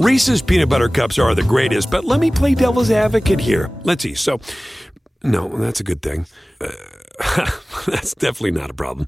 Reese's peanut butter cups are the greatest, but let me play devil's advocate here. Let's see. So, no, that's a good thing. Uh, that's definitely not a problem.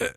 Uh,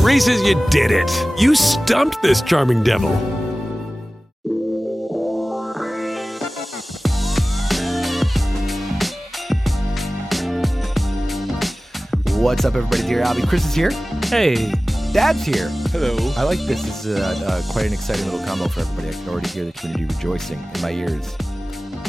Reese's, you did it. You stumped this charming devil. What's up, everybody? Dear Albie, Chris is here. Hey, Dad's here. hello. I like this. This is uh, uh, quite an exciting little combo for everybody. I can already hear the community rejoicing in my ears.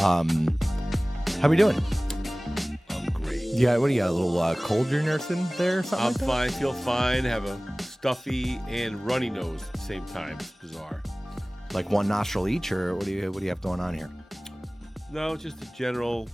Um, how are we doing? I'm great. Yeah, what do you got? A little uh, cold you're nursing there or something? I'm like fine, feel fine, have a stuffy and runny nose at the same time. It's bizarre. Like one nostril each, or what do you what do you have going on here? No, just a general,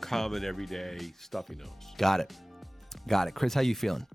common, everyday stuffy nose. Got it. Got it. Chris, how are you feeling?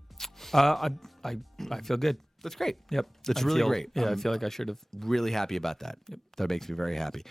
Uh, I, I, I feel good. That's great. Yep, That's I really feel- great. Yeah, I Um, feel like I should have. Really happy about that. That makes me very happy.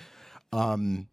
Um,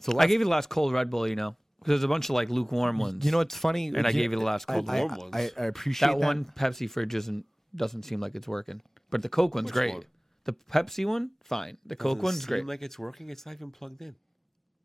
so I gave you the last cold Red Bull, you know, because there's a bunch of like lukewarm ones. You know what's funny? And I gave you the last cold I, warm I, ones. I, I appreciate that one Pepsi fridge isn't doesn't seem like it's working, but the Coke one's Which great. one? The Pepsi one, fine. The Coke Doesn't one's seem great. like it's working. It's not even plugged in.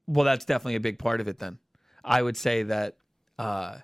well, that's definitely a big part of it. Then, I would say that uh,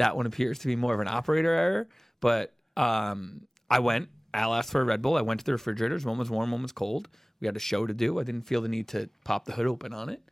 that one appears to be more of an operator error. But um, I went. Al asked for a Red Bull. I went to the refrigerators. One was warm, one was cold. We had a show to do. I didn't feel the need to pop the hood open on it.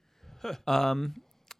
Um,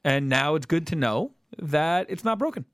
and now it's good to know that it's not broken.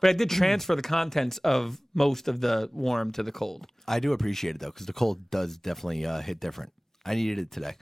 But I did transfer the contents of most of the warm to the cold. I do appreciate it though, because the cold does definitely uh, hit different. I needed it today.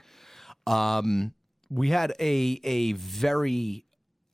Um, we had a a very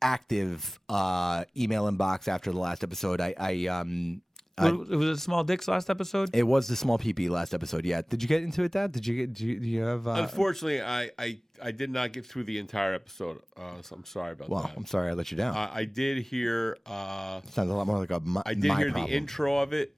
active uh, email inbox after the last episode. I, I um, I- Was- was it Small Dicks last episode? it was the small PP last episode. Yeah, did you get into it? Dad? Did you get? Do you, do you have? Uh, Unfortunately, I, I I did not get through the entire episode, uh, so I'm sorry about well, that. Well, I'm sorry I let you down. Uh, I did hear. Uh, Sounds a lot more like a my, I did my hear problem. the intro of it.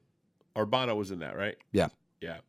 Urbano was in that, right? Yeah. Yeah.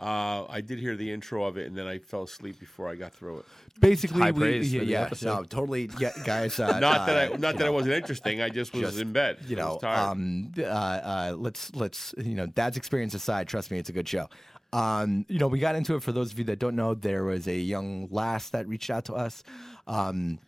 Uh, I did hear the intro of it, and then I fell asleep before I got through it. Basically, High we, praise yeah, for the yeah, episode. no, totally, yeah, guys. Uh, Not that uh, I, not that know, it wasn't interesting. I just was just, in bed. you I know, was tired. um, uh, uh, let's let's you know, dad's experience aside, trust me, it's a good show. Um, you know, we got into it for those of you that don't know. There was a young lass that reached out to us, um,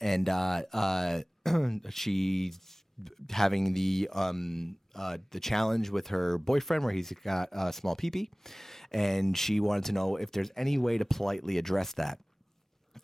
and uh, uh, she's having the um, uh, the challenge with her boyfriend where he's got a small peepee, and she wanted to know if there's any way to politely address that.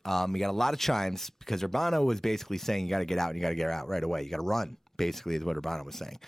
Um, we got a lot of chimes because Urbano was basically saying you got to get out and you got to get out right away. You got to run, basically, is what Urbano was saying.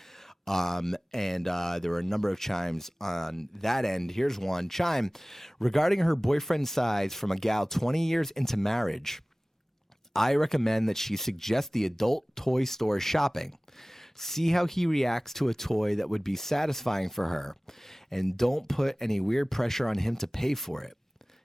Um, and uh, there were a number of chimes on that end. Here's one chime regarding her boyfriend's size from a gal 20 years into marriage. I recommend that she suggest the adult toy store shopping. See how he reacts to a toy that would be satisfying for her, and don't put any weird pressure on him to pay for it.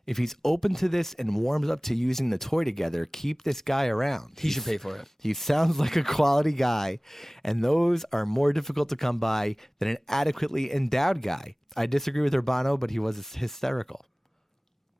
If he's open to this and warms up to using the toy together, keep this guy around. He should pay for it. He sounds like a quality guy, and those are more difficult to come by than an adequately endowed guy. I disagree with Urbano, but he was hysterical.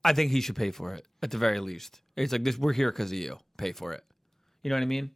I think he should pay for it at the very least. It's like this: we're here because of you. Pay for it. You know what I mean?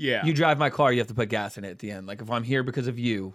Yeah. You drive my car, you have to put gas in it at the end. Like if I'm here because of you,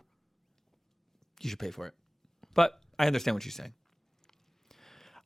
you should pay for it. But I understand what you're saying.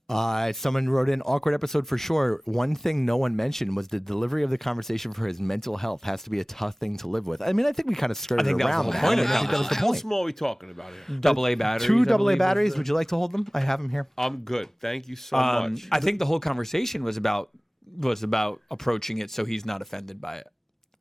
Uh, someone wrote in awkward episode for sure. One thing no one mentioned was the delivery of the conversation for his mental health has to be a tough thing to live with. I mean, I think we kind of skirted think that was around the whole point I of mean, I it. think that was the How point. small are we talking about here? Double A batteries. Two double A believe, is batteries. the- Would you like to hold them? I have them here. I'm good. Thank you so Um, much. I think the whole conversation was about was about approaching it so he's not offended by it,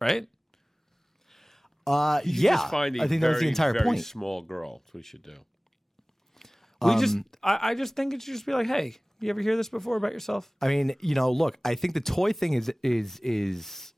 right? Uh, You should yeah, just find a I think that was the entire very point. small girl. That's what we should do. We just, Um, I, I just think it should just be like, hey, you ever hear this before about yourself? I mean, you know, look, I think the toy thing is is is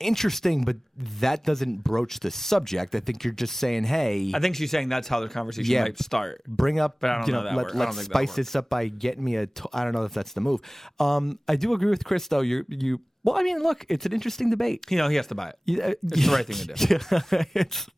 interesting, but that doesn't broach the subject. I think you're just saying, hey, I think she's saying that's how the conversation Yeah. might start. bring up, But I don't you know know, that let, work- I let's don't think that spice this up by getting me a. To- I don't know if that's the move. Um, I do agree with Chris though. You you. Well, I mean, look, it's an interesting debate. You know, he has to buy it. You- uh, It's the right thing to do. it's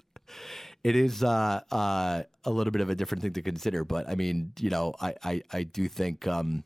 it is uh, uh, a little bit of a different thing to consider, but I mean, you know, I I, I do think um,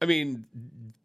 I mean,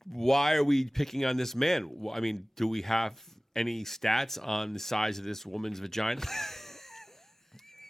why are we picking on this man? I mean, do we have any stats on the size of this woman's vagina?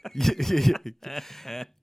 you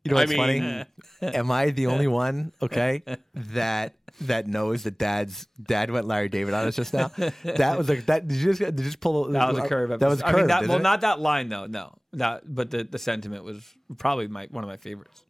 know what's I funny? Am I the only one? Okay, that that knows that dad's dad went Larry David on us just now. That was like that. Did you just did you just pull? That was a curve. That was I mean, curved, that, isn't well, it? not that line though. No, that. But the, the sentiment was probably my one of my favorites.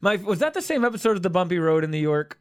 My was that the same episode as the bumpy road in New York?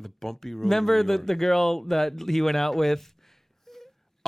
The bumpy road. in Remember New the, York. the girl that he went out with?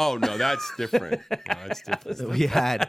Oh no, that's different. No, that's different. we had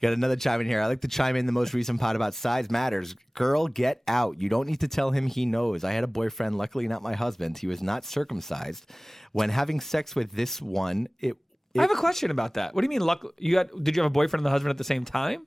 got another chime in here. I like to chime in the most recent pod about size matters. Girl, get out. You don't need to tell him he knows. I had a boyfriend, luckily not my husband. He was not circumcised. When having sex with this one, it, I have a question about that. What do you mean? Luck? You had? Did you have a boyfriend and the husband at the same time?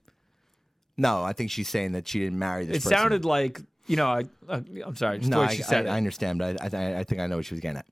no, I think she's saying that she didn't marry this It person. sounded like you know. I, uh, I'm sorry. Just the No, way I, she said I, I understand, but I, I, I think I know what she was getting at.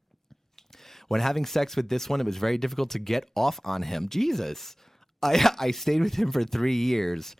When having sex with this one, it was very difficult to get off on him. Jesus. I, I stayed with him for three years.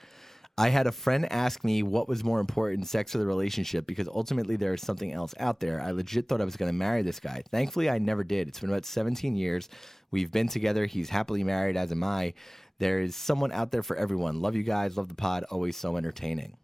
I had a friend ask me what was more important, sex or the relationship, because ultimately there is something else out there. I legit thought I was going to marry this guy. Thankfully, I never did. It's been about 17 years. We've been together. He's happily married, as am I. There is someone out there for everyone. Love you guys. Love the pod. Always so entertaining,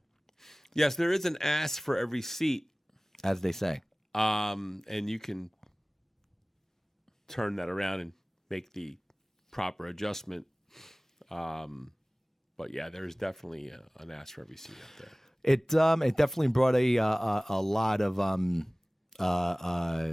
Yes, there is an ass for every seat, as they say. um, and you can turn that around and make the proper adjustment. Um, but yeah, there's definitely uh an ass for every seat out there. It um it definitely brought a uh, a, a lot of um uh uh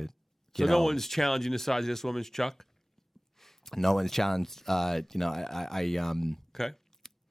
So you no one's challenging the size of this woman's chuck. no one's challenged uh you know I I, I um Okay.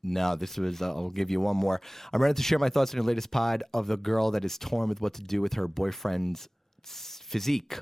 no this was uh, I'll give you one more I'm ready to share my thoughts on your latest pod of the girl that is torn with what to do with her boyfriend's physique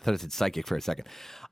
I thought it said psychic for a second.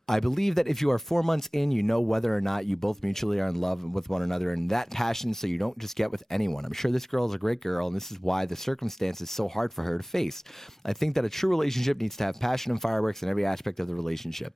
I believe that if you are four months in, you know whether or not you both mutually are in love with one another and that passion, so you don't just get with anyone. I'm sure this girl is a great girl, and this is why the circumstance is so hard for her to face. I think that a true relationship needs to have passion and fireworks in every aspect of the relationship.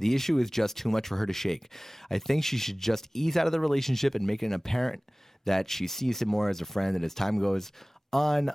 The issue is just too much for her to shake. I think she should just ease out of the relationship and make it apparent that she sees him more as a friend. And as time goes on,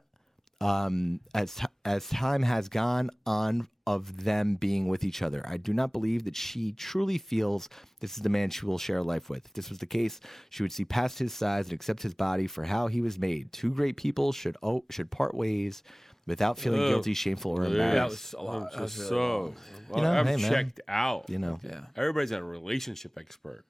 um, as as time has gone on of them being with each other, I do not believe that she truly feels this is the man she will share life with. If this was the case, she would see past his size and accept his body for how he was made. Two great people should oh, should part ways without feeling Ugh. guilty, shameful, or That embarrassed. was a lot. I'm That was really so. long. Well, know, I've hey, man. checked out. you know. Yeah. Everybody's a relationship expert.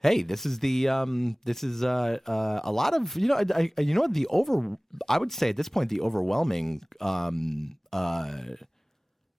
hey this is the um this is uh, uh a lot of you know I, I you know what the over i would say at this point the overwhelming um uh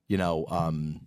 you know um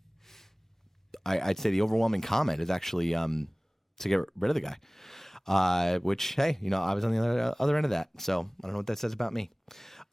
I, i'd say the overwhelming comment is actually um to get rid of the guy uh which hey you know i was on the other other end of that so i don't know what that says about me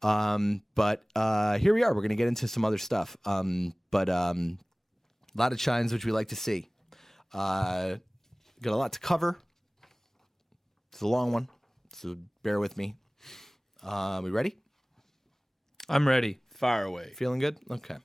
um but uh here we are we're gonna get into some other stuff um but um a lot of shines which we like to see uh got a lot to cover. It's a long one, so bear with me. Uh, we ready? I'm ready. Fire away. Feeling good? Okay.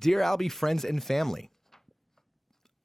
Dear Albie, friends, and family,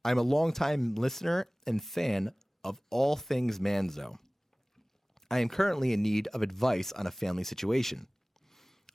I'm a longtime listener and fan of all things Manzo. I am currently in need of advice on a family situation.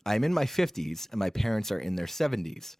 I am in my 50s and my parents are in their 70s.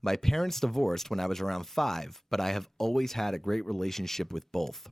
My parents divorced when I was around five, but I have always had a great relationship with both.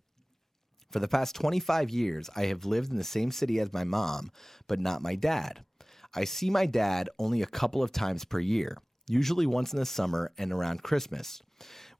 For the past 25 years, I have lived in the same city as my mom, but not my dad. I see my dad only a couple of times per year, usually once in the summer and around Christmas.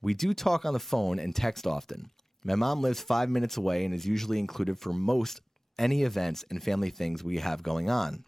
We do talk on the phone and text often. My mom lives five minutes away and is usually included for most any events and family things we have going on.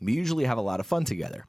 We usually have a lot of fun together.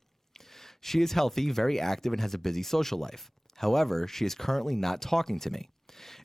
She is healthy, very active, and has a busy social life. However, she is currently not talking to me.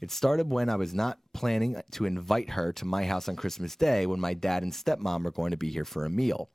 It started when I was not planning to invite her to my house on Christmas Day when my dad and stepmom were going to be here for a meal.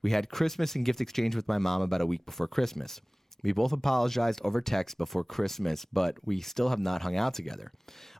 We had Christmas and gift exchange with my mom about a week before Christmas. We both apologized over text before Christmas, but we still have not hung out together.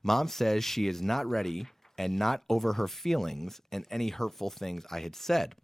Mom says she is not ready and not over her feelings and any hurtful things I had said.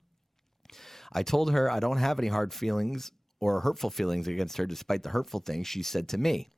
I told her I don't have any hard feelings or hurtful feelings against her despite the hurtful things she said to me.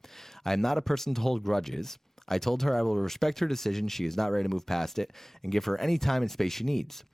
I am not a person to hold grudges. I told her I will respect her decision. She is not ready to move past it and give her any time and space she needs.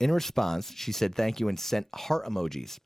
In response, she said thank you and sent heart emojis.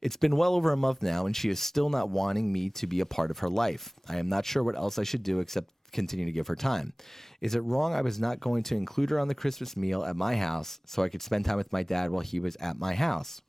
It's been well over a month now, and she is still not wanting me to be a part of her life. I am not sure what else I should do except continue to give her time. Is it wrong I was not going to include her on the Christmas meal at my house so I could spend time with my dad while he was at my house?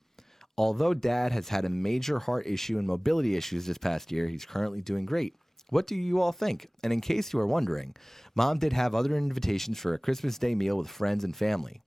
Although dad has had a major heart issue and mobility issues this past year, he's currently doing great. What do you all think? And in case you are wondering, mom did have other invitations for a Christmas Day meal with friends and family.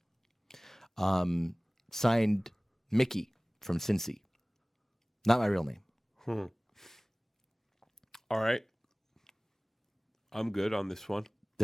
Um, signed Mickey from Cincy. Not my real name. All right. I'm good on this one.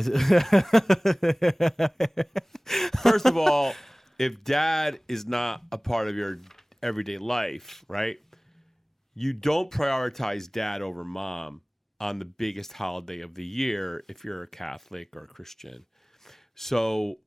First of all, if dad is not a part of your everyday life, right? You don't prioritize dad over mom on the biggest holiday of the year if you're a Catholic or a Christian. So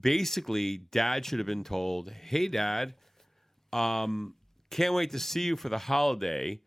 basically, dad should have been told, "Hey, dad, um, can't wait to see you for the holiday.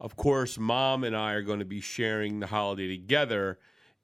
Of course, mom and I are going to be sharing the holiday together.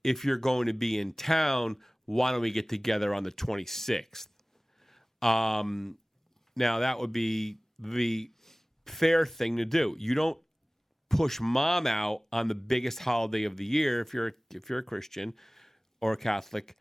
If you're going to be in town, why don't we get together on the 26th?" Um, now that would be the fair thing to do. You don't push mom out on the biggest holiday of the year if you're if you're a Christian or a Catholic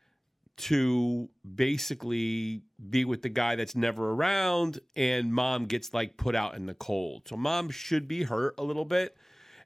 to basically be with the guy that's never around and mom gets like put out in the cold. So mom should be hurt a little bit.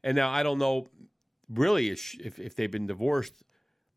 And now I don't know really if if, they've been divorced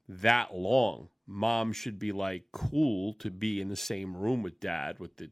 that long. Mom should be like cool to be in the same room with dad with the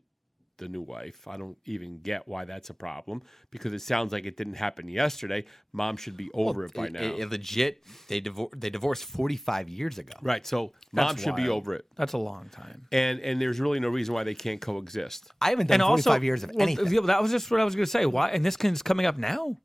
the new wife. I don't even get why that's a problem because it sounds like it didn't happen yesterday. Mom should be over it by now. It- it legit, they divor- they divorced 45 years ago. right. So mom That's should be over it. That's a long time. And and there's really no reason why they can't coexist. I haven't done And 45 also, years of well, anything. yeah, That was just what I was going to say. Why? And this is coming up now.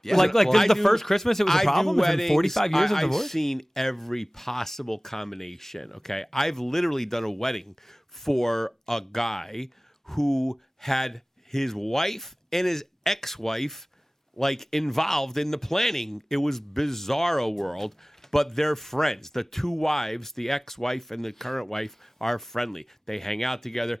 Yeah, like, like well, this is the do- first Christmas it was a I do problem. It's weddings. 45 years I, of divorce. I've seen every possible combination. Okay, I've literally done a wedding for a guy who had his wife and his ex-wife like involved in the planning. It was bizarro world. But they're friends. The two wives, the ex-wife and the current wife, are friendly. They hang out together.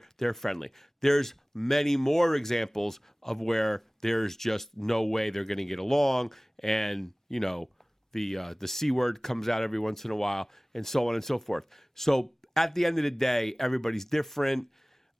They're friendly. There's many more examples of where there's just no way they're going to get along, and you know the uh, the c word comes out every once in a while, and so on and so forth. So at the end of the day, everybody's different,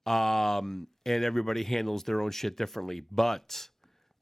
um, and everybody handles their own shit differently. But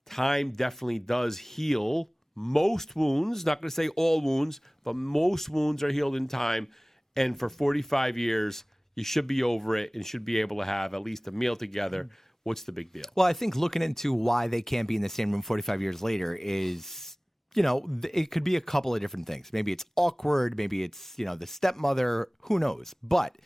time definitely does heal most wounds. Not going to say all wounds, but most wounds are healed in time. And for 45 years, you should be over it and should be able to have at least a meal together. What's the big deal? Well, I think looking into why they can't be in the same room 45 years later is, you know, it could be a couple of different things. Maybe it's awkward. Maybe it's, you know, the stepmother. Who knows? But,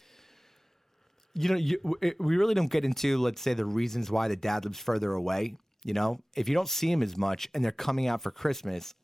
you know, you, it- we really don't get into, let's say, the reasons why the dad lives further away. You know, if you don't see him as much and they're coming out for Christmas,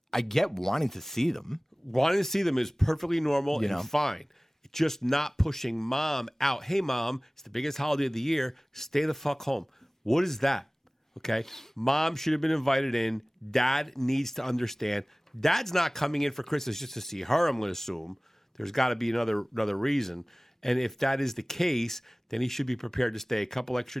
I get wanting to see them. wanting to see them is perfectly normal You and know. fine. Just not pushing mom out. Hey, mom, it's the biggest holiday of the year. Stay the fuck home. What is that? Okay. Mom should have been invited in. Dad needs to understand. Dad's not coming in for Christmas just to see her, I'm going to assume. There's got to be another another reason. And if that is the case, then he should be prepared to stay a couple extra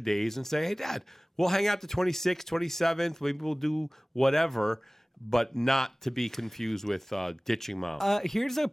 days and say, hey, dad, we'll hang out the 26th, 27th. Maybe we'll do whatever, but not to be confused with uh, ditching mom. Uh, here's a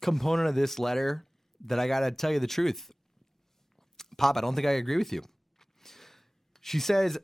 component of this letter that I got to tell you the truth. Pop, I don't think I agree with you. She says,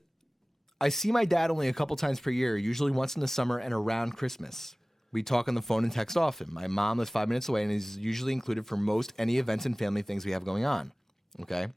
I see my dad only a couple times per year, usually once in the summer and around Christmas. We talk on the phone and text often. My mom lives five minutes away and is usually included for most any events and family things we have going on. Okay.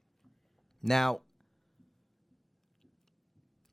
Now,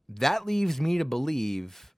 that leaves me to believe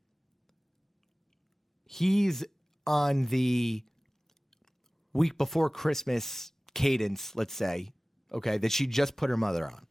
he's on the week before Christmas cadence, let's say, okay, that she just put her mother on.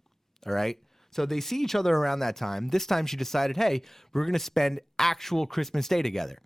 All right. So they see each other around that time. This time she decided, hey, we're going to spend actual Christmas Day together.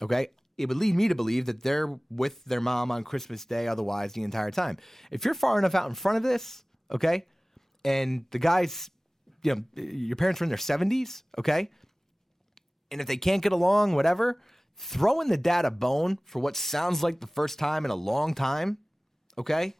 Okay. It would lead me to believe that they're with their mom on Christmas Day otherwise the entire time. If you're far enough out in front of this, okay, and the guys, you know, your parents are in their 70s, okay, and if they can't get along, whatever, throwing the dad a bone for what sounds like the first time in a long time, okay?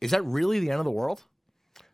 Is that really the end of the world?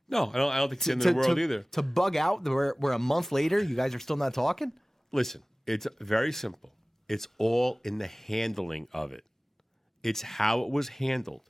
No, I don't. I don't think it's the end of the world to, either. To bug out where, where a month later you guys are still not talking? Listen, it's very simple. It's all in the handling of it. It's how it was handled.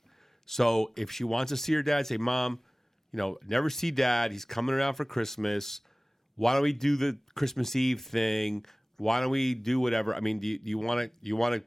So if she wants to see her dad, say, Mom, you know, never see dad. He's coming around for Christmas. Why don't we do the Christmas Eve thing? Why don't we do whatever? I mean, do you, you want to? You want to?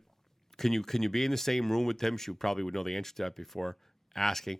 Can you can you be in the same room with him? She probably would know the answer to that before asking.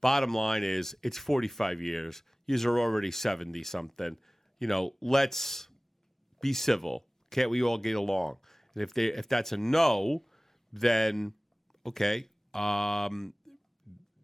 Bottom line is, it's 45 years. Yous are already 70 something. You know, let's be civil. Can't we all get along? And if they if that's a no, then okay. Um,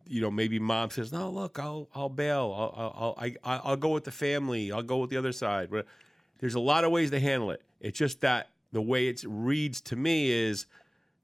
you know, maybe mom says, "No, look, I'll I'll bail. I'll I'll I, I- I'll go with the family. I'll go with the other side." But There's a lot of ways to handle it. It's just that the way it reads to me is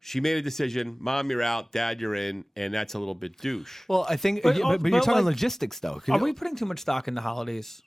she made a decision. Mom, you're out. Dad, you're in, and that's a little bit douche. Well, I think, But but, al- but, you're but, talking like, logistics, though. Are we putting too much stock in the holidays?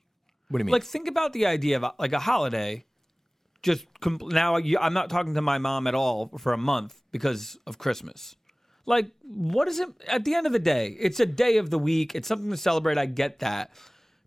what do you mean? Like, think about the idea of like a holiday. Just com- now, I'm not talking to my mom at all for a month because of Christmas. Like, what is it? At the end of the day, it's a day of the week. It's something to celebrate. I get that.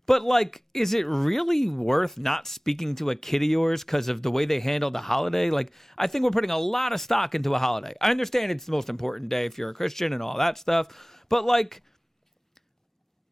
But like, is it really worth not speaking to a kid of yours because of the way they handle the holiday? Like, I think we're putting a lot of stock into a holiday. I understand it's the most important day if you're a Christian and all that stuff, but like,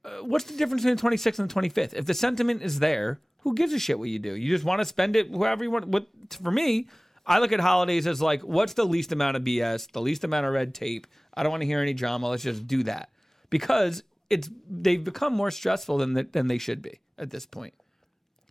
uh, what's the difference between the 26th and the 25th? If the sentiment is there, who gives a shit what you do? You just want to spend it whoever you want. What for me, I look at holidays as like, what's the least amount of BS, the least amount of red tape? I don't want to hear any drama. Let's just do that because it's they've become more stressful than the, than they should be at this point.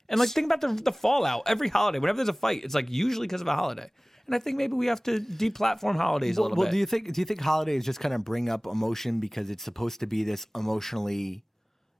And like, think about the the fallout. Every holiday, whenever there's a fight, it's like usually because of a holiday. And I think maybe we have to deplatform holidays a well, little well, bit. do you think do you think holidays just kind of bring up emotion because it's supposed to be this emotionally,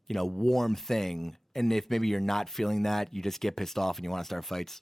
you know, warm thing, and if maybe you're not feeling that, you just get pissed off and you want to start fights?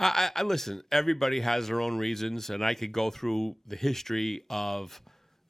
I, I listen. Everybody has their own reasons, and I could go through the history of,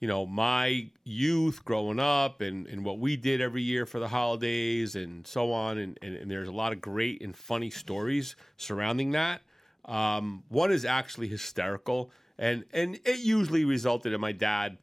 you know, my youth growing up and, and what we did every year for the holidays and so on. And, and, and there's a lot of great and funny stories surrounding that. Um, one is actually hysterical, and and it usually resulted in my dad.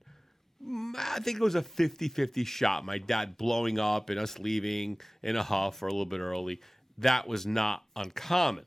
I think it was a 50 50 shot. My dad blowing up and us leaving in a huff or a little bit early. That was not uncommon.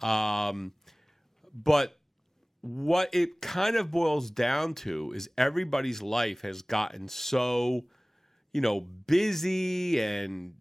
Um, but what it kind of boils down to is everybody's life has gotten so, you know, busy and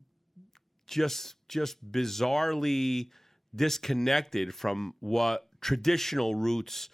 just just bizarrely disconnected from what traditional roots,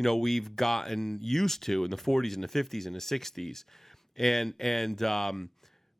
you know, we've gotten used to in the 40s and the 50s and the 60s. And and um,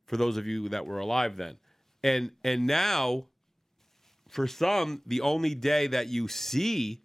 for those of you that were alive then. And and now for some, the only day that you see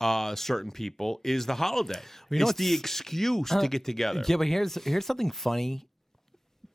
uh, certain people is the holiday. you know it's the what's- excuse to get together. Yeah, but here's here's something funny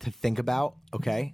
to think about. Okay,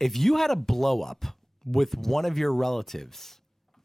if you had a blow up with one of your relatives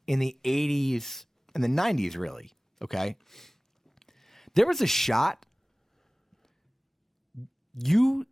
in the '80s and the '90s, really, okay, there was a shot you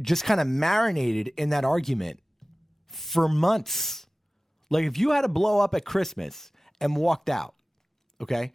just kind of marinated in that argument for months. Like if you had a blow up at Christmas and walked out, okay,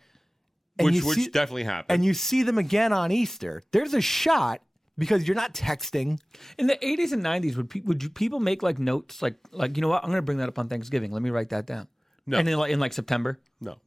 and which you which see- definitely happened. and you see them again on Easter, there's a shot because you're not texting. In the 80s and 90s, would pe- would you, people make like notes, like like you know what? I'm going to bring that up on Thanksgiving. Let me write that down. No. And in like in like September. no.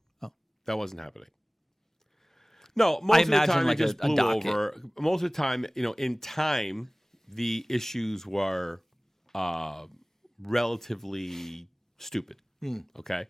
That wasn't happening. No, most of the time like it just a blew docket. over. Most of the time, you know, in time, the issues were uh, relatively stupid. Okay,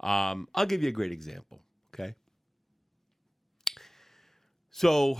um, I'll give you a great example. Okay, so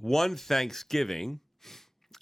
one Thanksgiving,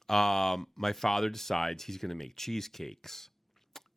um, my father decides he's going to make cheesecakes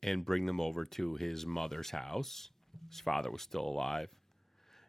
and bring them over to his mother's house. His father was still alive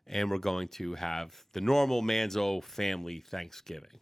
and we're going to have the normal Manzo family Thanksgiving.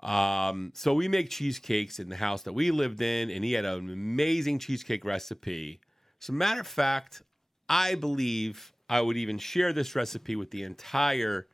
Um, so we make cheesecakes in the house that we lived in, and he had an amazing cheesecake recipe. As a matter of fact, I believe I would even share this recipe with the entire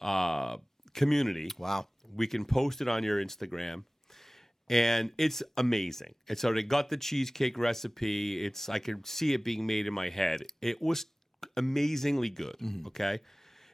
uh, community. Wow. We can post it on your Instagram. And it's amazing. And so they got the cheesecake recipe. It's I could see it being made in my head. It was amazingly good. Mm-hmm. Okay.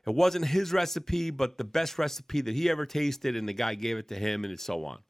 It wasn't his recipe, but the best recipe that he ever tasted, and the guy gave it to him, and so on.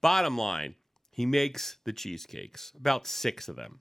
Bottom line, he makes the cheesecakes, about six of them.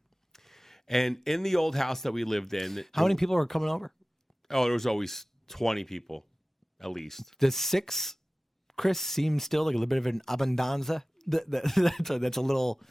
And in the old house that we lived in, How many people were coming over? Oh, there was always twenty people, at least. Does six, Chris, seem still like a little bit of an abundanza? Th- th- That's a, that's a little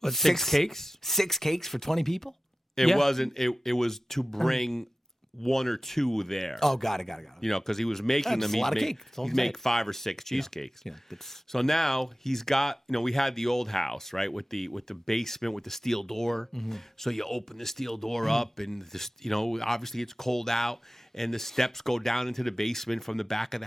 What, six cakes? Six cakes for twenty people. It Yeah. wasn't. It it was to bring one or two there. Oh, got it, got it, got it. You know, because he was making That's them. a lot he'd of make, cake. He'd make five or six cheesecakes. Yeah, it's So now he's got, you know, we had the old house, right, with the with the basement with the steel door. Mm-hmm. So you open the steel door up, and this, you know, obviously it's cold out, and the steps go down into the basement from the back of the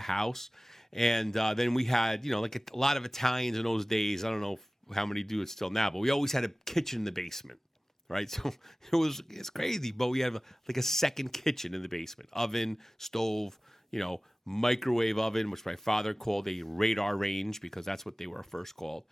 house. And uh, then we had, you know, like a, a lot of Italians in those days. I don't know how many do it still now, but we always had a kitchen in the basement, right? So it was it's crazy, but we have a, like a second kitchen in the basement, oven, stove, you know, microwave oven, which my father called a radar range because that's what they were first called.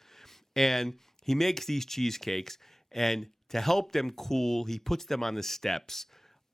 And he makes these cheesecakes, and to help them cool, he puts them on the steps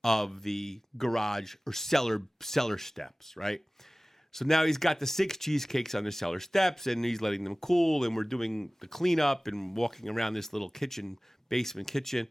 of the garage or cellar cellar steps, right? So now he's got the six cheesecakes on the cellar steps, and he's letting them cool, and we're doing the cleanup and walking around this little kitchen, basement kitchen.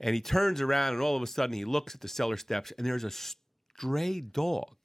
And he turns around, and all of a sudden he looks at the cellar steps, and there's a stray dog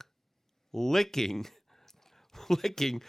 licking, licking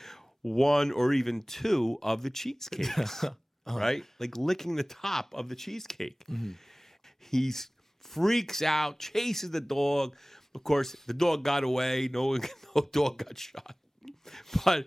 one or even two of the cheesecakes, uh-huh. right? Like licking the top of the cheesecake. Mm-hmm. He freaks out, chases the dog. Of course, the dog got away. No, no dog got shot. But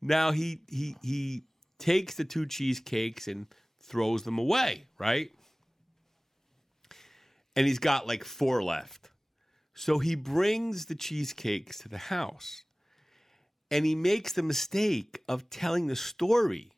now he he he takes the two cheesecakes and throws them away, right? And he's got like four left. So he brings the cheesecakes to the house and he makes the mistake of telling the story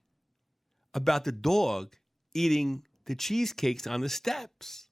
about the dog eating the cheesecakes on the steps.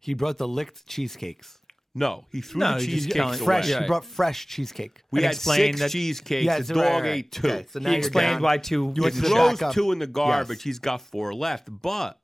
he brought the licked cheesecakes. No, he threw No, the he's just cheesecakes telling- away. Fresh. Yeah. He brought fresh cheesecake. We And had explained six that- cheesecakes. Yeah, the so dog right, right, ate two. okay, so now He you're explained down- why two. You he went to the the throws back up. two in the garbage. Yes. He's got four left, but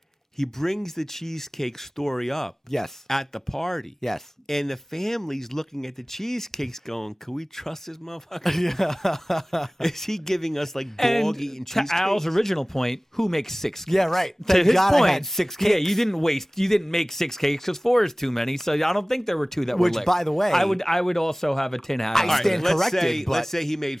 he brings the cheesecake story up Yes. at the party. Yes. And the family's looking at the cheesecakes going, Can we trust this motherfucker? Is he giving us like And dog eating to cheesecakes? Al's original point, who makes six? Cakes? Yeah, right. To his God I point, had six Yeah, you didn't waste. You didn't make six cakes because four is too many. So I don't think there were two that were. Which, licked. by the way- I would. I would also have a tin hat. I on. All right, stand let's corrected, Say, but- let's say he made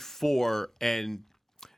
four and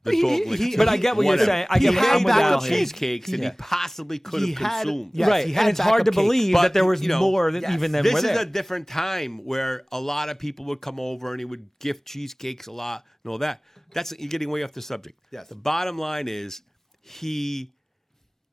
the He- dog he- licked he- But I get what you're saying. I He get what had I'm with back Al up here. cheesecakes that he possibly could have consumed. Yes, right, and it's hard to believe But, that there was you know, more than yes. even than this is there. a different time where a lot of people would come over and he would gift cheesecakes a lot and all that. That's you're getting way off the subject. Yes. The bottom line is he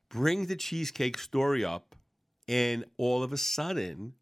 brings the cheesecake story up, and all of a sudden,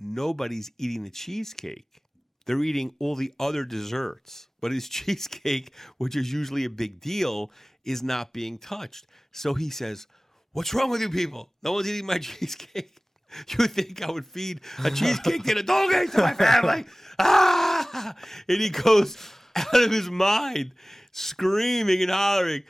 nobody's eating the cheesecake. They're eating all the other desserts, but his cheesecake, which is usually a big deal, is not being touched. So he says, What's wrong with you people? No one's eating my cheesecake. You think I would feed a cheesecake to the dog to my family? Ah! And he goes out of his mind, screaming and hollering,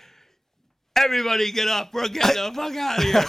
Everybody get up. We're getting the fuck out of here.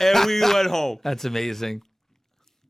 and we went home. That's amazing.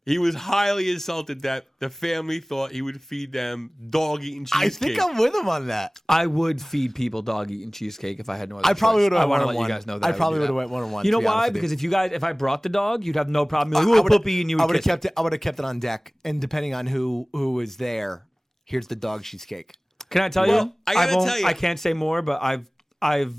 He was highly insulted that the family thought he would feed them dog eating cheesecake. I think I'm with him on that. I would feed people dog eating cheesecake if I had no other I probably choice. would have I went want to one let on you one. guys know that. I would probably do would have that. went one on one. You know to be honest why? Because if you guys, if I brought the dog, you'd have no problem. You're I like, Ooh, puppy, and you I would would have kiss kept it. I would have kept it on deck, and depending on who who was there, here's the dog cheesecake. it. Can I tell Well, you? I gotta won't- tell you- I can't say more, but I've I've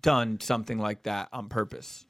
done something like that on purpose.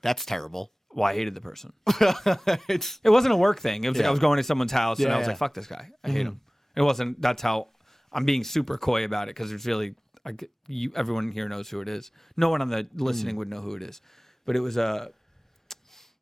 That's terrible. Well, I hated the person. it's It wasn't a work thing. It was like Yeah. I was going to someone's house and I was yeah. like, "Fuck this guy, I hate him." It wasn't. That's how I'm being super coy about it because there's really. I, you, everyone here knows who it is. No one on the listening would know who it is, but it was a,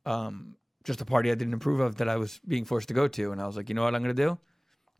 um, just a party I didn't approve of that I was being forced to go to, and I was like, you know what I'm gonna do?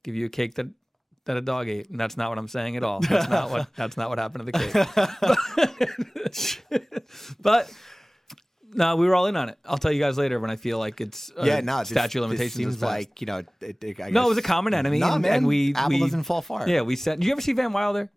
Give you a cake that that a dog ate, and that's not what I'm saying at all. That's not what that's not what happened to the cake. but no, we were all in on it. I'll tell you guys later when I feel like it's uh, yeah, no. this- statute this limitations. seems is like you know. It, it, I no, it was a common enemy. Nah, and, man. and we apple we, doesn't fall far. Yeah, we said. Did you ever see Van Wilder?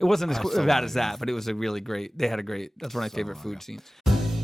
It wasn't as I cool- saw bad as that, but it was a really great. They had a great. That's one of my favorite food scenes.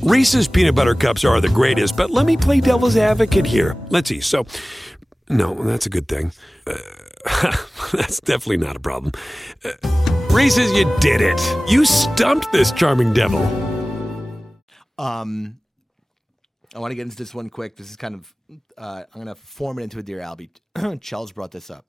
Reese's peanut butter cups are the greatest, but let me play devil's advocate here. Let's see. So, no, that's a good thing. Uh, that's definitely not a problem. Uh, Reese's, you did it. You stumped this charming devil. Um, I want to get into this one quick. This is kind of, uh, I'm going to form it into a Dear Albie. Chels brought this up.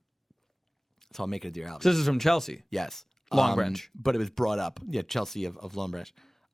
So I'll make it a Dear Albie. So this is from Chelsea. yes. Long Um, Branch. But it was brought up. Yeah, Chelsea of, of Long Branch.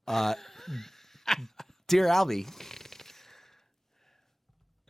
Uh, Dear Albie,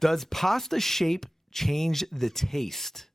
does pasta shape change the taste?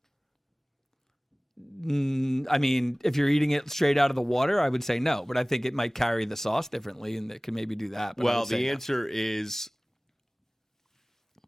Mm, I mean, if you're eating it straight out of the water, I would say no, but I think it might carry the sauce differently, and it can maybe do that. But Well, would say the no. answer is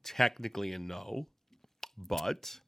technically a no, but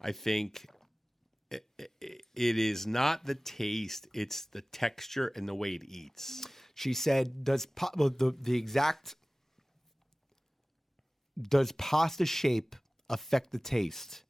I think it, it, it is not the taste; it's the texture and the way it eats. She said, "Does pa- well, the the exact does pasta shape affect the taste?"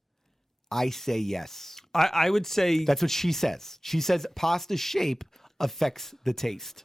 I say yes. I, I would say That's what she says. She says pasta shape affects the taste.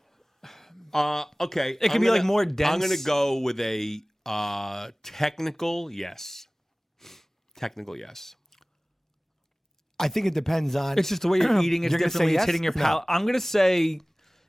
Uh, okay, It can I'm be, like, gonna- more I'm going to go with a uh, technical yes. Technical yes. I think it depends on. it's just the way you're eating. It's You're gonna say differently. It's hitting your No. palate. I'm gonna say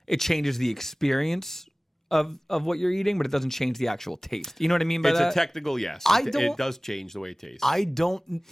it changes the experience of of what you're eating, but it doesn't change the actual taste. You know what I mean by It's that? a technical yes. I It- don't- It does change the way it tastes, I don't.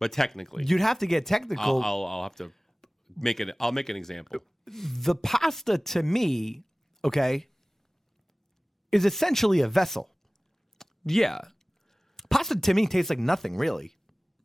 But technically, You'd have to get technical. I'll, I'll, I'll have to make it. I'll make an example. the pasta to me, okay, is essentially a vessel. yeah. Pasta to me tastes like nothing really.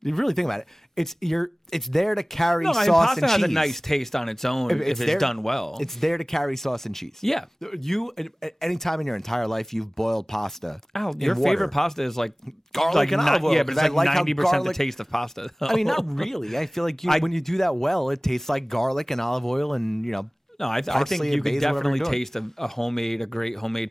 You really think about it. It's you're. It's there to carry No, I mean, sauce pasta and has a nice taste on its own if, it's there- done well. It's there to carry sauce and cheese. yeah. You at any time in your entire life you've boiled pasta. Al, in your water. favorite pasta is like Garlic like and not- olive oil, Yeah, but it's I like like ninety percent the taste of pasta. I mean, not really. I feel like you, I- when you do that well, it tastes like garlic and olive oil, and you know, No, I, th- I think you could definitely taste a, a homemade, a great homemade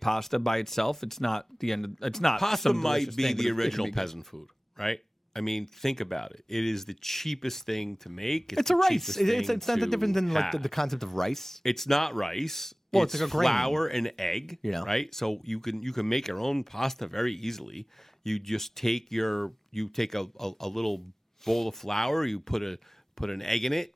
pasta by itself. It's not the end. Of, it's not Pasta some might be thing, the it- it can original be good. peasant food, right? I mean, think about it. It is the cheapest thing to make. It's, it's a rice. cheapest It- it's it's not that different than like the, the concept of rice. It's not rice. Well, it's, it's like a grain. flour and egg. You know. right? So you can you can make your own pasta very easily. You just take your you take a, a, a little bowl of flour. You put a put an egg in it.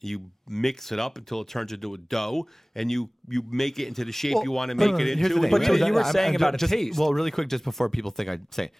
You mix it up until it turns into a dough, and you you make it into the shape you want to make uh, it into. But you you- make that- you were I'm- saying I'm about a just, taste. Well, really quick, just before people think I say, it,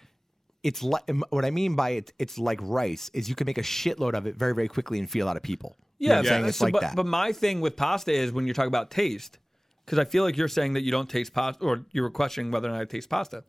it's like um, what I mean by it. It's like rice. Is you can make a shitload of it very very quickly and feed a lot of people. You know Yeah, what I'm saying? so- it's so- like but, that. But my thing with pasta is when you're talking about taste, because I feel like you're saying that you don't taste pasta, or you were questioning whether or not I taste pasta.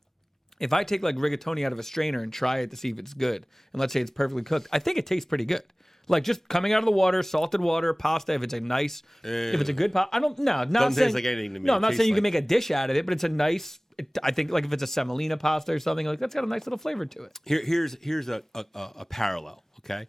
If I take like rigatoni out of a strainer and try it to see if it's good, and let's say it's perfectly cooked, I think it tastes pretty good. Like just coming out of the water, salted water, pasta. If it's a nice, if it's a eh. good pasta, I don't. No, not Doesn't taste saying like anything to me. No, I'm not tastes saying you can make a dish out of it, but it's a nice. It, I think like if it's a semolina pasta or something like that's got a nice little flavor to it. Here, here's here's a, a, a parallel. Okay,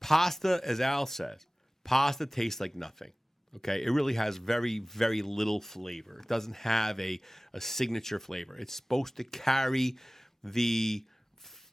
pasta, as Al says, pasta tastes like nothing. Okay, it really has very very little flavor. It doesn't have a a signature flavor. It's supposed to carry the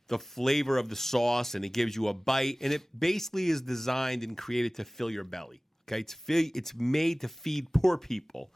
the flavor of the sauce, and it gives you a bite. And it basically is designed and created to fill your belly. Okay, it's it's made to feed poor people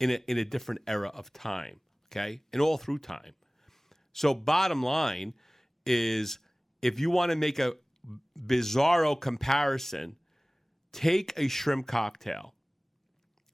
in a in a different era of time. Okay, and all through time. So, bottom line is if you want to make a bizarro comparison, take a shrimp cocktail.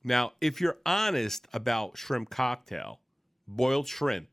Now, if you're honest about shrimp cocktail, boiled shrimp,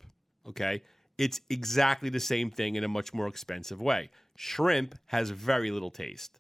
okay, it's exactly the same thing in a much more expensive way. Shrimp has very little taste.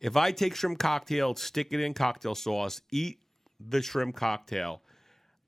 If I take shrimp cocktail, stick it in cocktail sauce, eat the shrimp cocktail,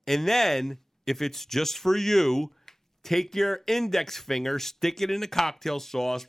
and then if it's just for you, take your index finger, stick it in the cocktail sauce,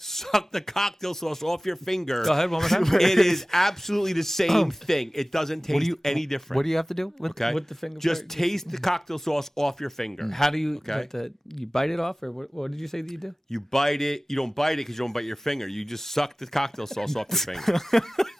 suck the cocktail sauce off your finger. Go ahead one more time. It is absolutely the same oh. thing. It doesn't taste you any different. What do you have to do? With, okay? with the finger Just part? taste the cocktail sauce off your finger. How do you Okay. get the, you bite it off, or what, what did you say that you do? You bite it. You don't bite it because you don't bite your finger. You just suck the cocktail sauce off your finger.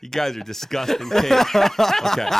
you guys are disgusting kids. Okay.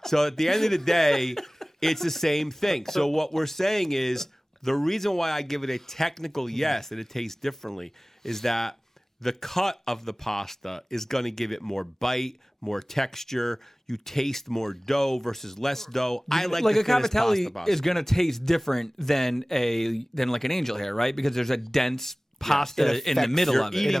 So at the end of the day, it's the same thing. So what we're saying is the reason why I give it a technical yes that it tastes differently is that the cut of the pasta is going to give it more bite, more texture. You taste more dough versus less dough. I like, like the a thinnest cavatelli pasta pasta. is going to taste different than a than like an angel hair, right? Because there's a dense pasta It in the middle You're of it. eating it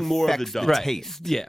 more of the dough. right. taste. Yeah.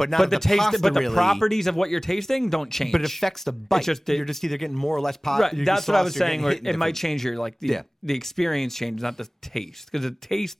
But not but the, the taste, but the really. properties of what you're tasting don't change. But it affects the bite. just the- you're just either getting more or less pot. right. That's what I was saying. getting Where hit in it might change your like the Yeah. the experience changes, not the taste, because the taste,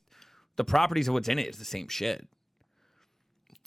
the properties of what's in it is the same shit.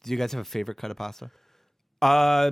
Do you guys have a favorite cut of pasta? Uh,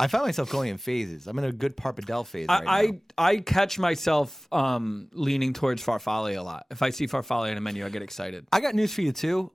I find myself going in phases. I'm in a good pappardelle phase I, right now. I I catch myself um leaning towards farfalle a lot. If I see farfalle in a menu, I get excited. I got news for you too.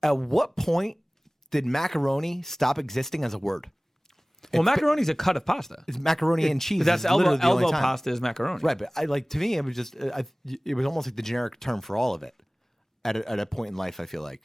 At what point did macaroni stop existing as a word? Well, macaroni's a cut of pasta. It's macaroni and cheese. That's is elbow literally the only elbow time. pasta is macaroni. Right, but I like to me it was just uh, I, it was almost like the generic term for all of it. At a, at a point in life, I feel like.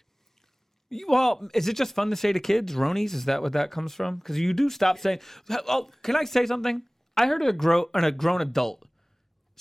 Well, is it just fun to say to kids, Ronies? Is that what that comes from? Because you do stop saying. Oh, can I say something? I heard a grown a grown adult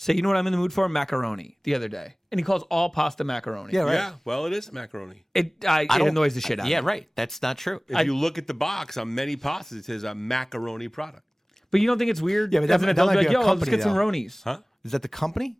say, "You know what I'm in the mood for? Macaroni." The other day, and he calls all pasta macaroni. Yeah, right. Yeah, well, it is macaroni. it I, it don't- annoys the shit out. Yeah, of me. right. That's not true. If you look at the box on many pastas, it says a macaroni product. But you don't think it's weird? Yeah, but as that- an that adult, might be be like, a "Yo, let's company, get some though." Ronies." Huh? Is that the company?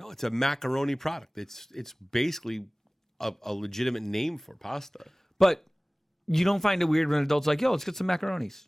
No, it's a macaroni product. It's it's basically a, a legitimate name for pasta. But you don't find it weird when adults like, "Yo, let's get some macaronis."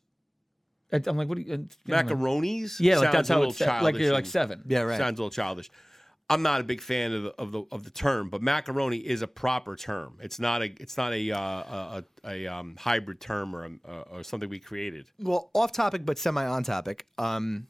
And I'm like, "What do you?" and, like- Macaronis? Yeah, like that's how little it's like you're like seven. Yeah, right. Sounds a little childish. I'm not a big fan of the of the of the term, but macaroni is a proper term. It's not a it's not a uh, a, a, a um, hybrid term or a, uh, or something we created. Well, off topic, but semi on topic. Um,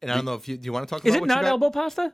and I don't know if you do you want to talk Is about it what you not got? elbow pasta?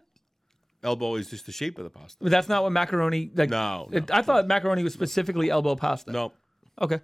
Elbow is just the shape of the pasta. But that's not what macaroni. Like, No, it- no, I thought macaroni was specifically elbow pasta. No, Okay.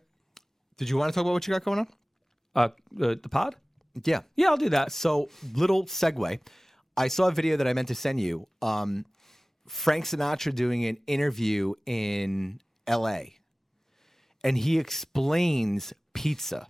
Did you want to talk about what you got going on? Uh, the, the pod. Yeah. Yeah, I'll do that. So, little segue. I saw a video that I meant to send you. Um, Frank Sinatra doing an interview in L.A. and he explains pizza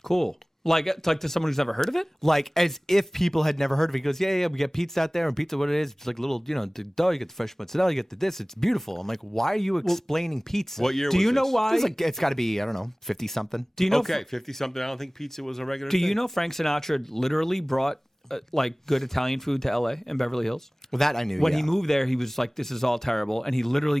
Cool. Like, uh, like to someone who's never heard of it. like as if people had never heard of it. He goes, "Yeah, yeah, we get pizza out there, and pizza, what it is, it's like little, you know, the dough. You get the fresh mozzarella, you get the this. It's beautiful." I'm like, "Why are you explaining pizza?" what year? Do was you know this? why? It's like it's got to be I don't know, fifty something. do you know? Okay, fifty something. I don't think pizza was a regular. Do you know Frank Sinatra literally brought uh, like good Italian food to L.A. and Beverly Hills? Well, that I knew. When yeah. he moved there, he was like, "This is all terrible," and he literally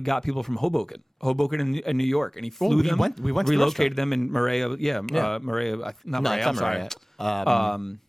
got people from Hoboken, Hoboken in, New York, and he flew we them, went- we went relocated them in Maria. Yeah, Yeah. Uh, Maria, I- not no, I'm sorry. Um, Um,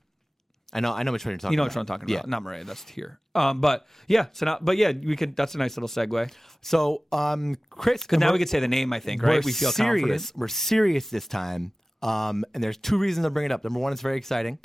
I know, I know which one you're talking. you know about. what I'm talking Yeah. about? Not Maria. That's here. Um, but yeah, so now, but yeah, we could. That's a nice little segue. So, um, Chris, Because now we're- could say the name. I think right. We feel serious. confident. We're serious this time. Um, and there's two reasons to bring it up. Number one, it's very exciting.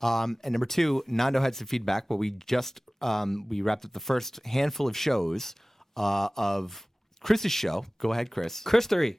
Um, and number two, Nando had some feedback, but we just um, we wrapped up the first handful of shows uh, of Chris's show. Go ahead, Chris. Chris three.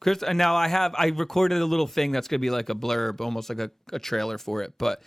Chris, and now I have I recorded a little thing that's gonna be like a blurb, almost like a, a trailer for it. But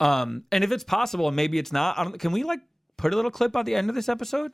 um, and if it's possible, and maybe it's not, I don't. Can we like put a little clip at the end of this episode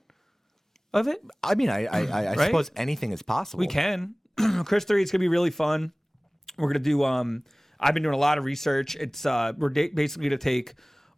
of it? I mean, I I, I, I Right? suppose anything is possible. We can. Chris three. It's gonna be really fun. We're gonna do. Um, I've been doing a lot of research. It's uh, we're da- basically gonna take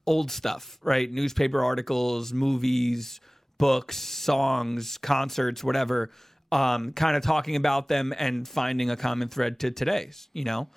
old stuff, right? Newspaper articles, movies, books, songs, concerts, whatever. Um, kind of talking about them and finding a common thread to today's. You know,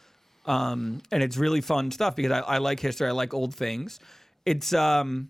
um, and it's really fun stuff because I, I like history. I like old things. It's um,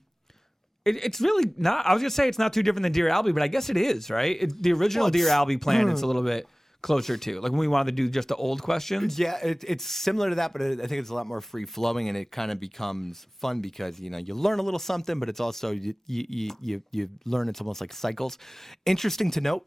it, it's really not. I was gonna say it's not too different than Dear Albie, but I guess it is, right? It, the original Well, Dear Albie plan, it's a little bit closer to like when we wanted to do just the old questions. Yeah, it, it's similar to that, but it, I think it's a lot more free flowing, and it kind of becomes fun because you know you learn a little something, but it's also you you you, you, learn it's almost like cycles. Interesting to note,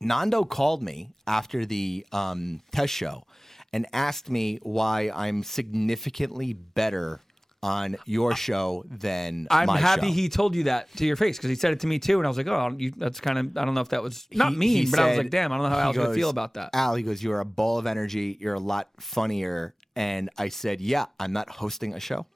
Nando called me after the um, test show and asked me why I'm significantly better on your show than I'm happy show. he told you that to your face because he said it to me too, and I was like, oh, you, that's kind of I don't know if that was not He- mean, he but I was like, damn, I don't know how I was gonna feel about that. Al, he goes, You're a ball of energy. You're a lot funnier. And I said, Yeah, I'm not hosting a show.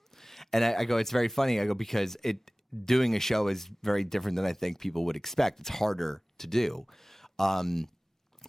And I, I go, It's very funny. I go, Because it doing a show is very different than I think people would expect. It's harder to do. Um,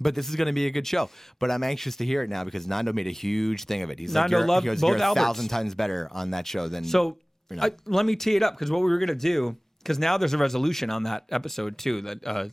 but this is going to be a good show. But I'm anxious to hear it now because Nando made a huge thing of it. He's Nando like, you're, loved he goes, both a thousand times better on that show than. So you know. I, let me tee it up because what we were gonna do because now there's a resolution on that episode too that uh,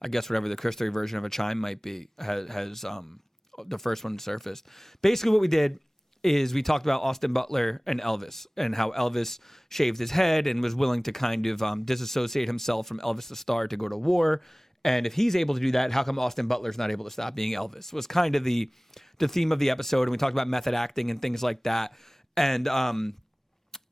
I guess whatever the Chris version of a chime might be has, has um, the first one surfaced. Basically, what we did is we talked about Austin Butler and Elvis and how Elvis shaved his head and was willing to kind of um, disassociate himself from Elvis the Star to go to war. And if he's able to do that, how come Austin Butler's not able to stop being Elvis? Was kind of the the theme of the episode, and we talked about method acting and things like that. And um,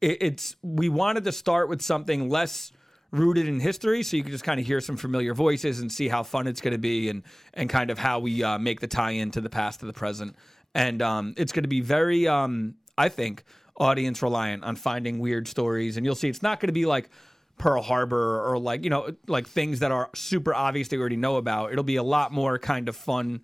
it, it's we wanted to start with something less rooted in history, so you can just kind of hear some familiar voices and see how fun it's going to be, and and kind of how we uh, make the tie-in to the past to the present. And um, it's going to be very, um, I think, audience reliant on finding weird stories, and you'll see it's not going to be like Pearl Harbor or like you know like things that are super obvious they already know about. It'll be a lot more kind of fun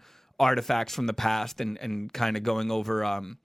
artifacts from the past and and kind of going over um,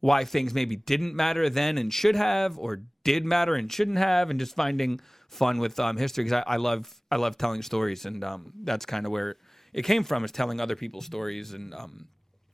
why things maybe didn't matter then and should have, or did matter and shouldn't have, and just finding fun with um, history because I, I, love I love telling stories, and um, that's kind of where it came from is telling other people's stories and um,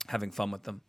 having fun with them.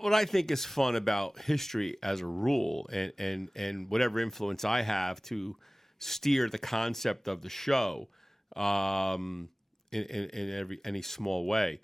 What I think is fun about history as a rule, and and and whatever influence I have to steer the concept of the show, um, in, in, in every any small way,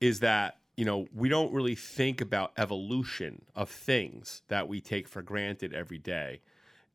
is that you know, we don't really think about evolution of things that we take for granted every day.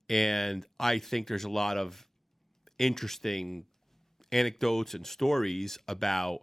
And I think there's a lot of interesting anecdotes and stories about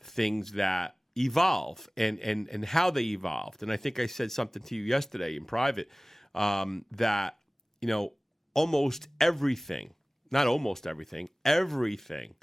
things that evolve and, and, and how they evolved. And I think I said something to you yesterday in private um, that, you know, almost everything, not almost everything, everything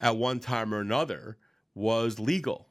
at one time or another was legal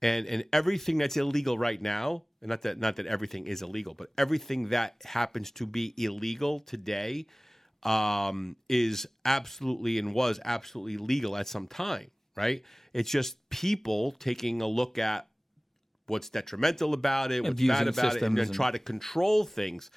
and and everything that's illegal right now and not that not that everything is illegal but everything that happens to be illegal today um, is absolutely and was absolutely legal at some time right it's just people taking a look at what's detrimental about it what's bad about it and then try to control things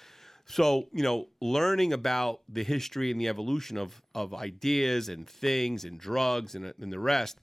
so you know learning about the history and the evolution of of ideas and things and drugs and, and the rest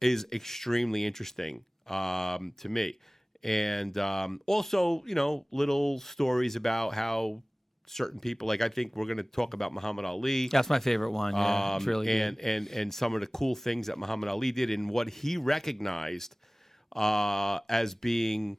is extremely interesting um, to me. And um, also, you know, little stories about how certain people, like I think we're going to talk about Muhammad Ali. That's my favorite one. Yeah, Um, really and, good. and and some of the cool things that Muhammad Ali did and what he recognized uh, as being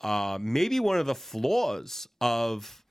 uh, maybe one of the flaws of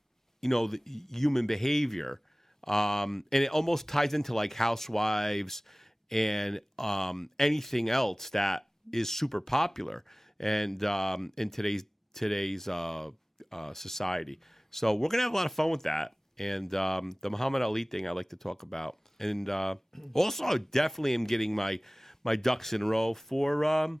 you know the human behavior, um, and it almost ties into like housewives and um, anything else that is super popular and um, in today's today's uh, uh, society. So we're gonna have a lot of fun with that. And um, the Muhammad Ali thing I like to talk about, and uh, also I definitely am getting my my ducks in a row for um,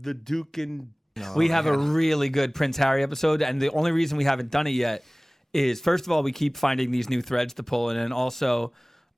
the Duke and we have a really good Prince Harry episode, and the only reason we haven't done it yet is first of all we keep finding these new threads to pull, and then also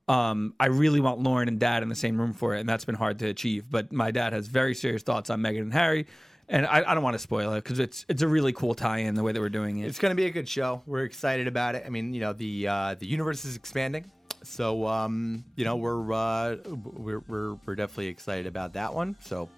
um, I really want Lauren and Dad in the same room for it, and that's been hard to achieve. But my dad has very serious thoughts on Meghan and Harry, and I, I don't want to spoil it because it's it's a really cool tie-in the way that we're doing it. It's going to be a good show. We're excited about it. I mean, you know, the uh, the universe is expanding, so um, you know we're, uh, we're we're we're definitely excited about that one. So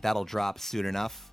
that'll drop soon enough.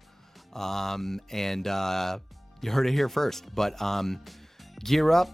Um, and uh, you heard it here first. But um, gear up.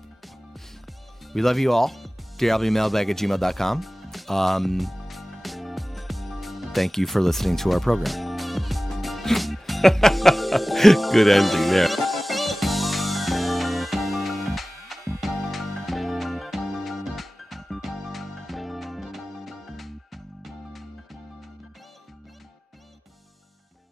We love you all. DearLBmailbag at gmail.com. Um, thank you for listening to our program. good ending there.